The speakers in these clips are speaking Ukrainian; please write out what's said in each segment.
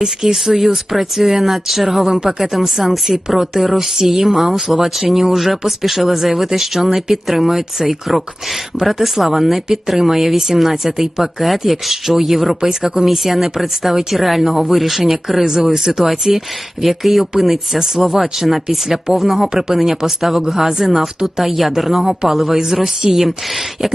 Європейський союз працює над черговим пакетом санкцій проти Росії. А у Словаччині уже поспішили заявити, що не підтримують цей крок. Братислава не підтримає 18-й пакет, якщо Європейська комісія не представить реального вирішення кризової ситуації, в якій опиниться Словаччина після повного припинення поставок гази, нафту та ядерного палива із Росії. Як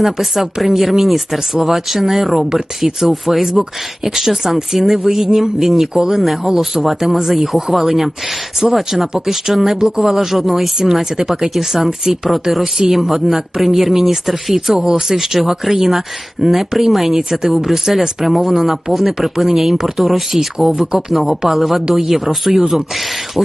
написав прем'єр-міністр Словаччини Роберт Фіцо у Фейсбук, якщо санкції не вигідні, він ніколи не голосуватиме за їх ухвалення. Словаччина поки що не блокувала жодного із 17 пакетів санкцій проти Росії. Однак прем'єр-міністр Фіцо оголосив, що його країна не прийме ініціативу Брюсселя, спрямовану на повне припинення імпорту російського викопного палива до Євросоюзу. У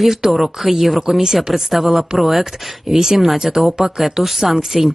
вівторок Єврокомісія представила проект 18-го пакету санкцій.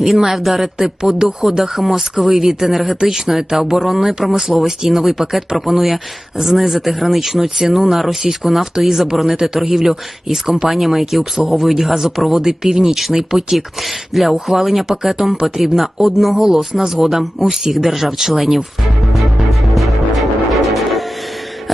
Він має вдарити по доходах Москви від енергетичної та оборонної промисловості. І новий пакет пропонує знизити граничну ціну на російську нафту і заборонити торгівлю із компаніями, які обслуговують газопроводи Північний потік. Для ухвалення пакетом потрібна одноголосна згода усіх держав-членів.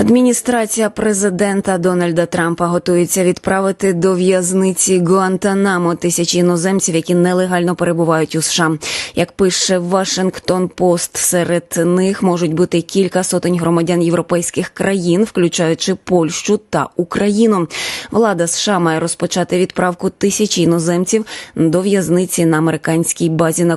Адміністрація президента Дональда Трампа готується відправити до в'язниці Гуантанамо тисячі іноземців, які нелегально перебувають у США. Як пише Вашингтон Пост, серед них можуть бути кілька сотень громадян європейських країн, включаючи Польщу та Україну. Влада США має розпочати відправку тисячі іноземців до в'язниці на американській базі на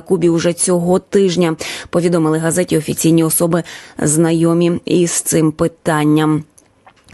Кубі уже цього тижня. Повідомили газеті офіційні особи знайомі із цим питанням.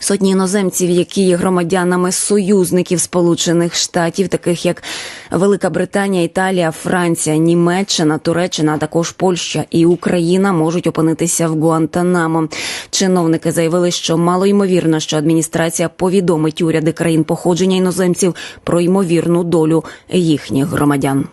Сотні іноземців, які є громадянами союзників Сполучених Штатів, таких як Велика Британія, Італія, Франція, Німеччина, Туреччина, а також Польща і Україна, можуть опинитися в Гуантанамо. Чиновники заявили, що мало ймовірно, що адміністрація повідомить уряди країн походження іноземців про ймовірну долю їхніх громадян.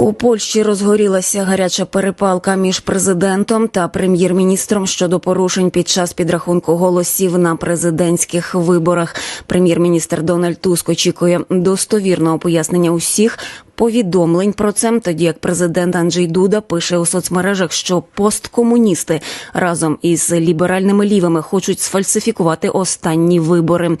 У Польщі розгорілася гаряча перепалка між президентом та прем'єр-міністром щодо порушень під час підрахунку голосів на президентських виборах. Прем'єр-міністр Дональд Туск очікує достовірного пояснення усіх повідомлень про це, тоді як президент Анджей Дуда пише у соцмережах, що посткомуністи разом із ліберальними лівими хочуть сфальсифікувати останні вибори.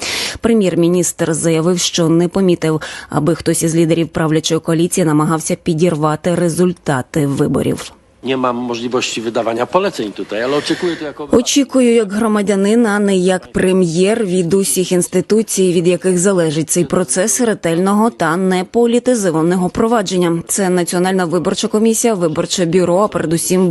Прем'єр-міністр заявив, що не помітив, аби хтось із лідерів правлячої коаліції намагався підірвати результати виборів. Nie mam możliwości wydawania poleceń tutaj, ale oczekuję to jako Очікую як громадянин, а не як прем'єр від усіх інституцій, від яких залежить цей процес ретельного та неполітизованого провадження. Це Національна виборча комісія, виборче бюро, а передусім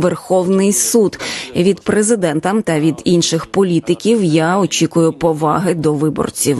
Верховний суд. Від президента та від інших політиків я очікую поваги до виборців.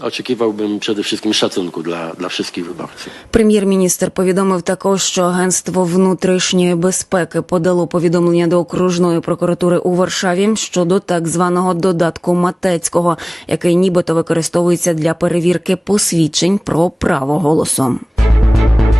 Zabierający би всім tej для для всіх wyborców. Прем'єр-міністр повідомив також, що агентство внутрішньої безпеки подало повідомлення до окружної прокуратури у Варшаві щодо так званого додатку Матецького, який нібито використовується для перевірки посвідчень про право голосу.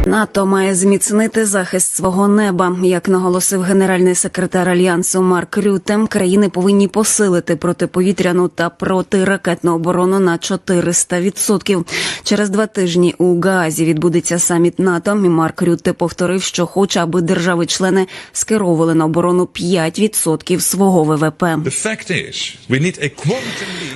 НАТО має зміцнити захист свого неба. Як наголосив генеральний секретар альянсу Марк Рютем, країни повинні посилити протиповітряну та протиракетну оборону на 400%. Через два тижні у Гаазі відбудеться саміт НАТО. І Марк Рютте повторив, що хоче, аби держави-члени скеровували на оборону 5% свого ВВП.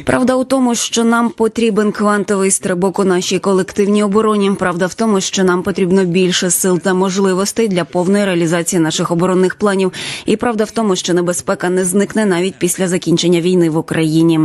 Правда у тому, що нам потрібен квантовий стрибок у нашій колективній обороні. Правда в тому, що нам потрібно більше сил та можливостей для повної реалізації наших оборонних планів. І правда в тому, що небезпека не зникне навіть після закінчення війни в Україні.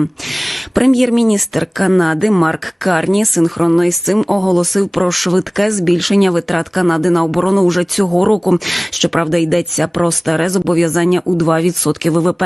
Прем'єр-міністр Канади Марк Карні синхронно із цим оголосив про швидке збільшення витрат Канади на оборону уже цього року. Щоправда, йдеться про старе зобов'язання у 2% ВВП.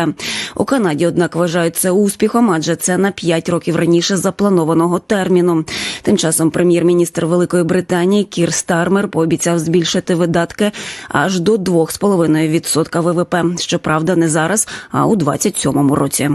У Канаді, однак, вважають це успіхом, адже це на 5 років раніше запланованого терміну. Тим часом прем'єр-міністр Великої Британії Кір Стармер пообіцяв збільшити видатки аж до 2,5% ВВП. Щоправда, не зараз, а у 27-му році.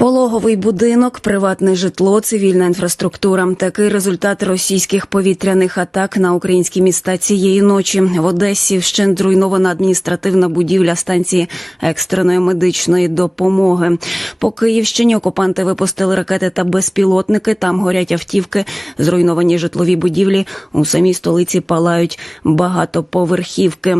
Пологовий будинок, приватне житло, цивільна інфраструктура. Такий результат російських повітряних атак на українські міста цієї ночі. В Одесі вщент зруйнована адміністративна будівля станції екстреної медичної допомоги. По Київщині окупанти випустили ракети та безпілотники. Там горять автівки, зруйновані житлові будівлі. У самій столиці палають багатоповерхівки.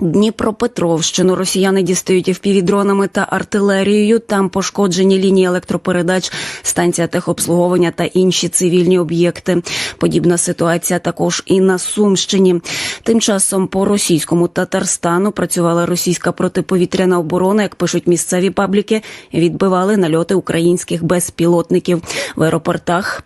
Дніпропетровщину росіяни дістають впівдронами та артилерією. Там пошкоджені лінії електропередач, станція техобслуговування та інші цивільні об'єкти. Подібна ситуація також і на Сумщині. Тим часом по російському Татарстану працювала російська протиповітряна оборона. Як пишуть місцеві пабліки, відбивали нальоти українських безпілотників в аеропортах.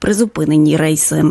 Призупинені рейси.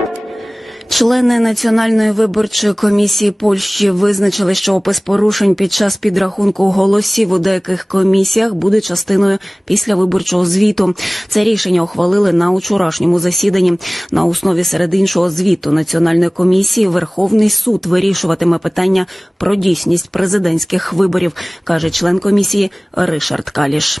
Члени національної виборчої комісії Польщі визначили, що опис порушень під час підрахунку голосів у деяких комісіях буде частиною після виборчого звіту. Це рішення ухвалили на учорашньому засіданні. На основі серед іншого звіту національної комісії Верховний суд вирішуватиме питання про дійсність президентських виборів, каже член комісії Ришард Каліш.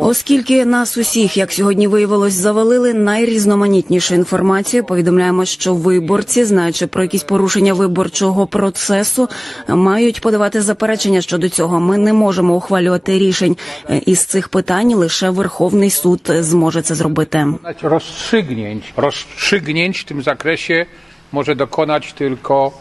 Оскільки нас усіх, як сьогодні виявилось, завалили найрізноманітнішу інформацію, повідомляємо, що виборці, знаючи про якісь порушення виборчого процесу, мають подавати заперечення щодо цього. Ми не можемо ухвалювати рішень е, із цих питань. Лише Верховний суд зможе це зробити. dokonać rozstrzygnięć. Rozstrzygnięć w tym zakresie może dokonać tylko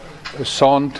Sąd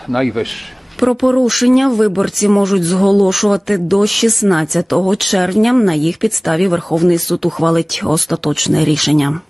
Про порушення виборці можуть зголошувати до 16 червня. На їх підставі Верховний суд ухвалить остаточне рішення.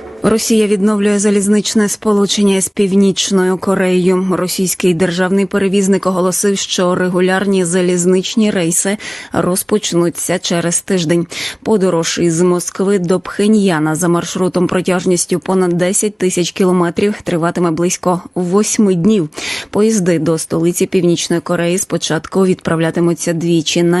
Росія відновлює залізничне сполучення з північною Кореєю. Російський державний перевізник оголосив, що регулярні залізничні рейси розпочнуться через тиждень. Подорож із Москви до Пхеньяна за маршрутом протяжністю понад 10 тисяч кілометрів триватиме близько восьми днів. Поїзди до столиці Північної Кореї спочатку відправлятимуться двічі на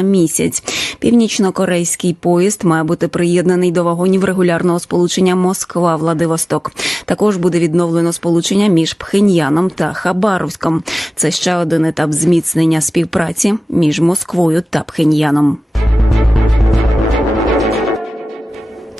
місяць. Північно-корейський поїзд має бути приєднаний до вагонів регулярного сполучення Москва Владивосток. Також буде відновлено сполучення між Пхеньяном та Хабаровськом. Це ще один етап зміцнення співпраці між Москвою та Пхеньяном.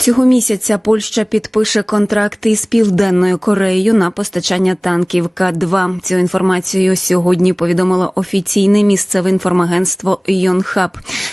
Цього місяця Польща підпише контракти із південною Кореєю на постачання танків К-2. Цю інформацію сьогодні повідомило офіційне місцеве інформагентство Йонхаб.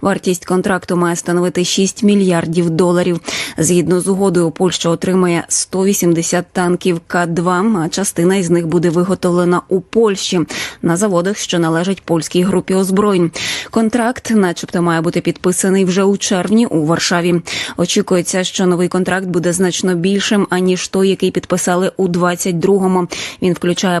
Вартість контракту має становити 6 мільярдів доларів. Згідно з угодою, Польща отримає 180 танків К-2, а частина із них буде виготовлена у Польщі на заводах, що належать польській групі озброєнь. Контракт, начебто, має бути підписаний вже у червні у Варшаві. Очікується, що новий контракт буде значно більшим аніж той, який підписали у 22-му. Він включає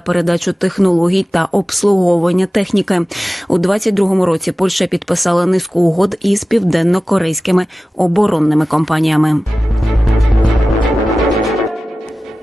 передачу технологій та обслуговування техніки. У 22-му році Польща підписала низку угод із південно-корейськими оборонними компаніями.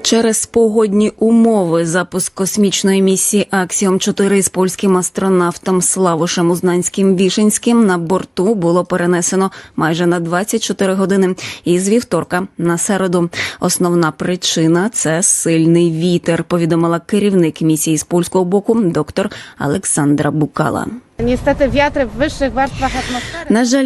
Через погодні умови запуск космічної місії Аксіом 4 з польським астронавтом Славушем Узнанським Вішинським на борту було перенесено майже на 24 години із вівторка на середу. Основна причина це сильний вітер. Повідомила керівник місії з польського боку доктор Олександра Букала. Niestety wiatry w wyższych warstwach atmosfery На жаль,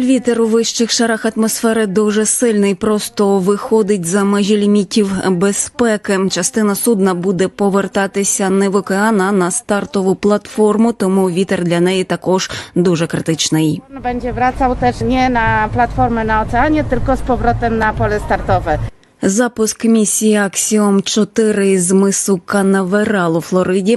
вітер у вищих шарах атмосфери дуже сильний, просто виходить за межі лімітів безпеки. Частина судна буде повертатися не в океан, а на стартову платформу, тому вітер для неї також дуже критичний. będzie wracał też nie na platformę na oceanie, tylko z powrotem na pole startowe. Запуск місії Аксіом 4 з мису Канаверал у Флориді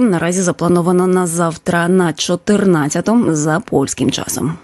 наразі заплановано на завтра на 14-му за польським часом.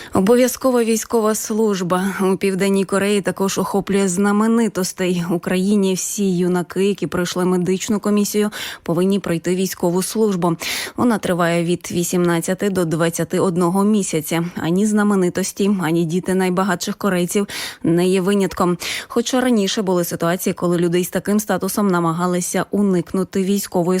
Обов'язкова військова служба у південній Кореї також охоплює знаменитостей. Україні всі юнаки, які пройшли медичну комісію, повинні пройти військову службу. Вона триває від 18 до 21 місяця. Ані знаменитості, ані діти найбагатших корейців не є винятком. Хоча раніше були ситуації, коли людей з таким статусом намагалися уникнути військової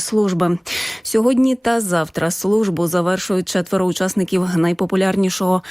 служби. Сьогодні та завтра службу завершують четверо учасників найпопулярнішого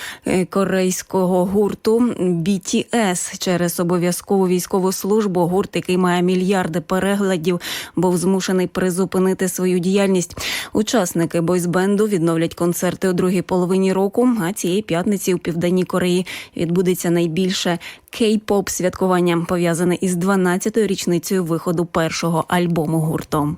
корейського гурту BTS через обов'язкову військову службу. Гурт, який має мільярди переглядів, був змушений призупинити свою діяльність. Учасники бойсбенду відновлять концерти у другій половині року. А цієї п'ятниці у південній Кореї відбудеться найбільше кей-поп святкування, пов'язане із 12-ю річницею виходу першого альбому гурту.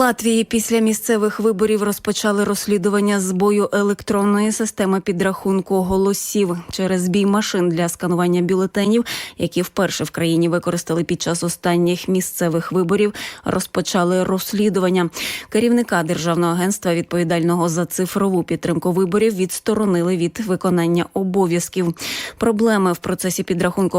Латвії після місцевих виборів розпочали розслідування збою електронної системи підрахунку голосів через збій машин для сканування бюлетенів, які вперше в країні використали під час останніх місцевих виборів. Розпочали розслідування. Керівника державного агентства, відповідального за цифрову підтримку виборів, відсторонили від виконання обов'язків. Проблеми в процесі підрахунку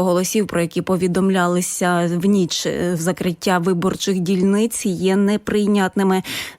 голосів, про які повідомлялися в ніч е, закриття виборчих дільниць, є неприйнятними,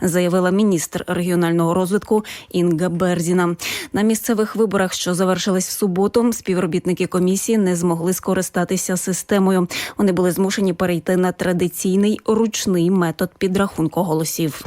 заявила міністр регіонального розвитку Інга Берзіна. На місцевих виборах, що завершились в суботу, співробітники комісії не змогли скористатися системою. Вони були змушені перейти на традиційний ручний метод підрахунку голосів.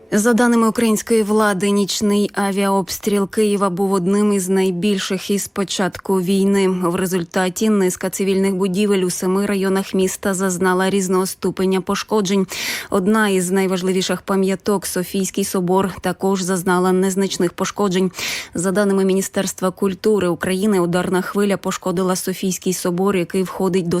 За даними української влади, нічний авіаобстріл Києва був одним із найбільших із початку війни. В результаті низка цивільних будівель у семи районах міста зазнала різного ступеня пошкоджень. Одна із найважливіших пам'яток Софійський собор також зазнала незначних пошкоджень. За даними Міністерства культури України, ударна хвиля пошкодила Софійський собор, який входить до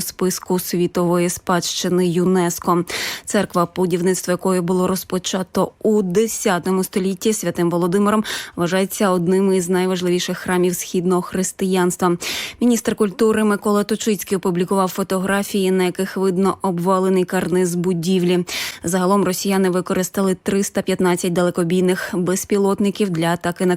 списку світової спадщини ЮНЕСКо. Церква, будівництво якої було розпочато у 10 столітті святим Володимиром, вважається одним із найважливіших храмів східного християнства. Міністр культури Микола Точицький опублікував фотографії, на яких видно обвалений карниз будівлі. Загалом росіяни використали 315 далекобійних безпілотників для атаки на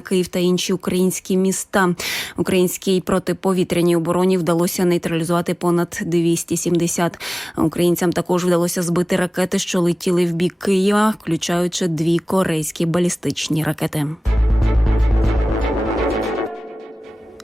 Київ та інші українські міста. Українській протиповітряній обороні вдалося нейтралізувати понад 270. Українцям також вдалося збити ракети, що летіли в бік Києва, включаючи дві корейські балістичні ракети.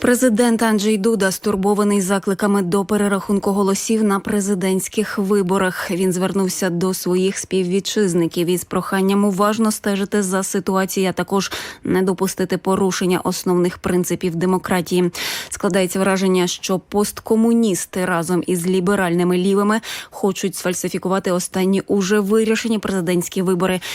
Президент Анджей Дуда стурбований закликами до перерахунку голосів на президентських виборах. Він звернувся до своїх співвітчизників із проханням уважно стежити за ситуацією, а також не допустити порушення основних принципів демократії. Складається враження, що посткомуністи разом із ліберальними лівими хочуть сфальсифікувати останні уже вирішені президентські вибори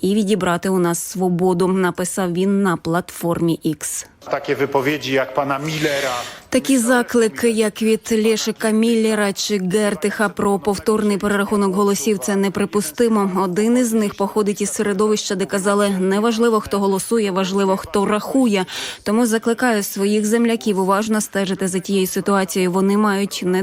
і відібрати у нас свободу. Написав він на платформі X. Takie wypowiedzi jak pana Millera, Такі заклики, як від Лєшика Міллера чи Гертиха про повторний перерахунок голосів, це неприпустимо. Один із них походить із середовища, де казали, неважливо, хто голосує, важливо, хто рахує. Тому закликаю своїх земляків уважно стежити за тією ситуацією. Вони мають не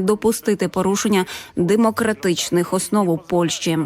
допустити порушення демократичних основ у Польщі.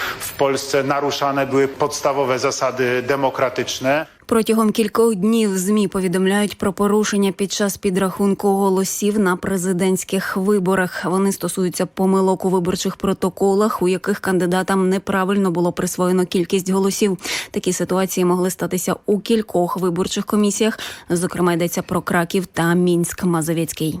w Polsce naruszane były podstawowe zasady demokratyczne. Протягом кількох днів змі повідомляють про порушення під час підрахунку голосів на президентських виборах. Вони стосуються помилок у виборчих протоколах, у яких кандидатам неправильно було присвоєно кількість голосів. Такі ситуації могли статися у кількох виборчих комісіях. Зокрема, йдеться про Краків та Мінськ Мазовецький.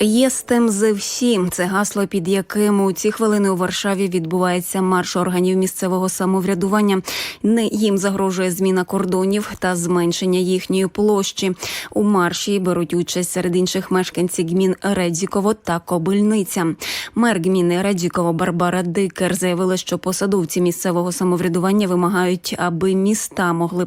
Єстем зе всі це гасло, під яким у ці хвилини у Варшаві відбувається марш органів місцевого самоврядування. Не їм загрожує зміна кордонів та зменшення їхньої площі. У марші беруть участь серед інших мешканці гмін Редзіково та Кобильниця. Мер гміни Редзіково Барбара Дикер заявила, що посадовці місцевого самоврядування вимагають, аби міста могли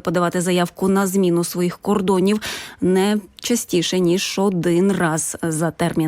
подавати заявку на зміну своїх кордонів не частіше ніж один раз за термін.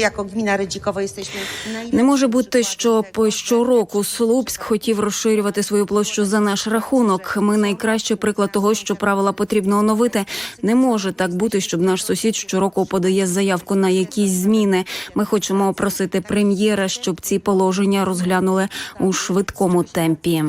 Jako gmina Rydzikowo jesteśmy naj... Не може бути, щоб щороку Слупськ хотів розширювати свою площу за наш рахунок. Ми найкращий приклад того, що правила потрібно оновити. Не може так бути, щоб наш сусід щороку подає заявку на якісь зміни. Ми хочемо просити прем'єра, щоб ці положення розглянули у швидкому темпі.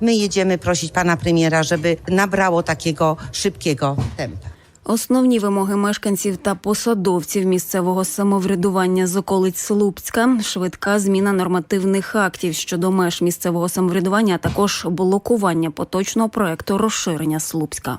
My jedziemy prosić pana premiera, żeby nabrało takiego szybkiego tempa. Основні вимоги мешканців та посадовців місцевого самоврядування з околиць Слупська, швидка зміна нормативних актів щодо меж місцевого самоврядування, а також блокування поточного проекту розширення Слупська.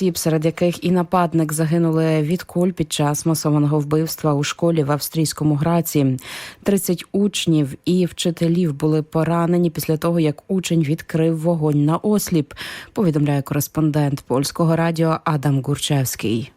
Осіб, серед яких і нападник загинули від куль під час масованого вбивства у школі в австрійському Граці. 30 учнів і вчителів були поранені після того, як учень відкрив вогонь на осліп. Повідомляє кореспондент польського радіо Адам Гурчевський.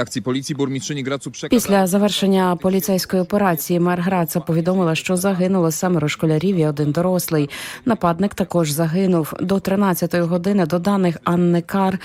Akcji policji burmistrzyni Gracu przekazała... Після завершення поліцейської операції мер Граца повідомила, що загинуло семеро школярів і один дорослий. Нападник також загинув до 13-ї години. До даних Анни Кар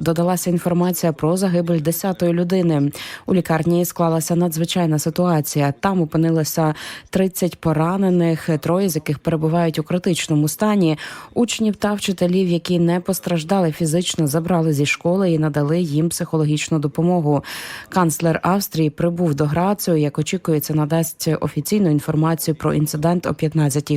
додалася інформація про загибель 10-ї людини. У лікарні склалася надзвичайна ситуація. Там опинилося 30 поранених, троє з яких перебувають у критичному стані. Учнів та вчителів, які не постраждали фізично, забрали зі школи і надали їм психологічну допомогу. Канцлер Австрії прибув до Грацію, як очікується, надасть офіційну інформацію про інцидент о 15-й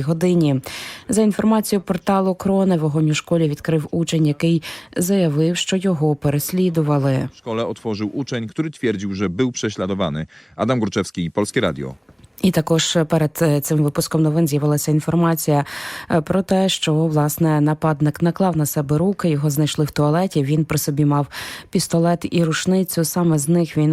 годині. За інформацією порталу Кроне, вогонь у школі відкрив учень, який заявив, що його переслідували. Школа szkole учень, який твердив, що був переслідуваний. Адам Гурчевський, Польське Radio. І також перед е, цим випуском новин з'явилася інформація е, про те, що власне нападник наклав на себе руки. Його знайшли в туалеті. Він при собі мав пістолет і рушницю. Саме з них він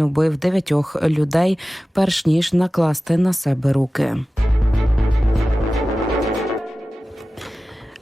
убив дев'ятьох людей, перш ніж накласти на себе руки.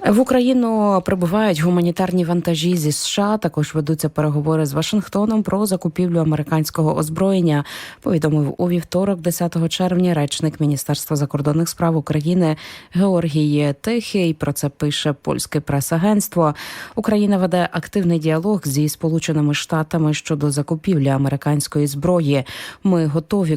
В Україну прибувають гуманітарні вантажі зі США. Також ведуться переговори з Вашингтоном про закупівлю американського озброєння. Повідомив у вівторок, 10 червня, речник Міністерства закордонних справ України Георгій Тихий. Про це пише польське прес-агентство. Україна веде активний діалог зі Сполученими Штатами щодо закупівлі американської зброї. Ми готові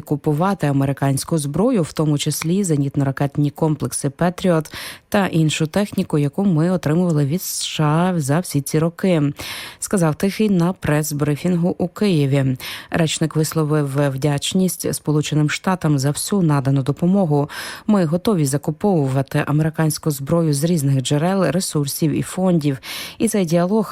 купувати американську зброю, в тому числі зенітно-ракетні комплекси Петріот та іншу техніку, яку ми отримували від США за всі ці роки, сказав Тихий на прес-брифінгу у Києві. Речник висловив вдячність Сполученим Штатам за всю надану допомогу. Ми готові закуповувати американську зброю з різних джерел, ресурсів і фондів. І цей діалог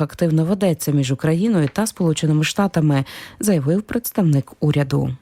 активно ведеться між Україною та Сполученими Штатами, заявив представник уряду.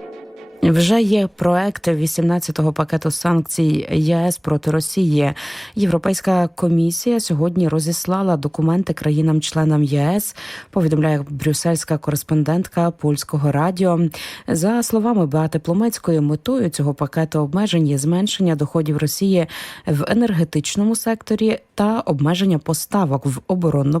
Вже є проект 18-го пакету санкцій ЄС проти Росії. Європейська комісія сьогодні розіслала документи країнам-членам ЄС. Повідомляє брюссельська кореспондентка польського радіо. За словами Беати Пломецької, метою цього пакету обмежень є зменшення доходів Росії в енергетичному секторі та обмеження поставок в оборонну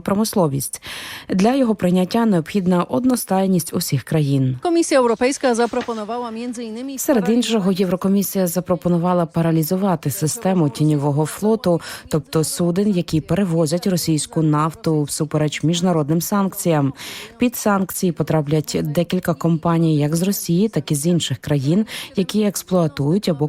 промисловість. Для його прийняття необхідна одностайність усіх країн. Europejska zaproponowała między innymi Серед іншого, Єврокомісія запропонувала паралізувати систему тіньового флоту, тобто суден, які перевозять російську нафту всупереч міжнародним санкціям. Під санкції потраплять декілька компаній, як з Росії, так і з інших країн, які експлуатують або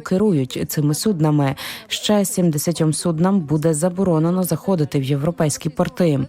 керують цими суднами. Ще 70 суднам буде заборонено заходити в європейські порти.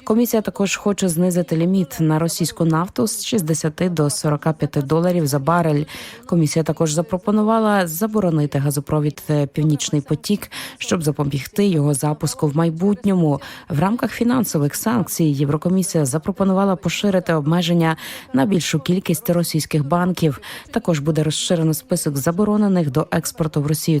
Комісія також хоче знизити ліміт на російську нафту з 60 до 45 доларів за барель. Комісія також запропонувала заборонити газопровід е, Північний потік, щоб запобігти його запуску в майбутньому. В рамках фінансових санкцій Єврокомісія запропонувала поширити обмеження на більшу кількість російських банків. Також буде розширено список заборонених до експорту в Росію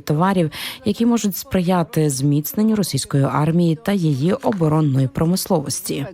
товарів, які можуть сприяти зміцненню російської армії та її оборонної промисловості.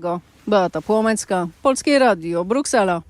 Beata Płomecka, Polskie Radio, Bruksela.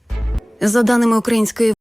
За даними української